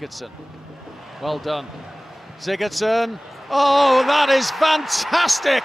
Sigurdsson. Well done. Sigurdsson. Oh, that is fantastic!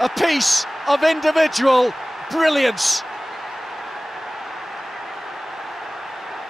A piece of individual brilliance.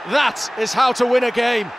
That is how to win a game.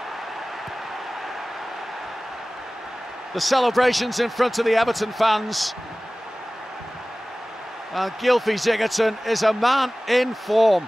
The celebrations in front of the Everton fans. And Gylfi Sigurdsson is a man in form.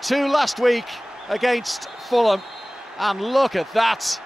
Two last week against Fulham. And look at that.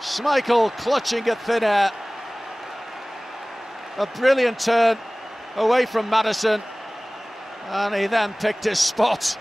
Schmeichel clutching at thin air. A brilliant turn away from Maddison. And he then picked his spot.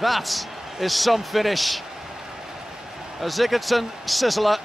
That is some finish. A Sigurdsson sizzler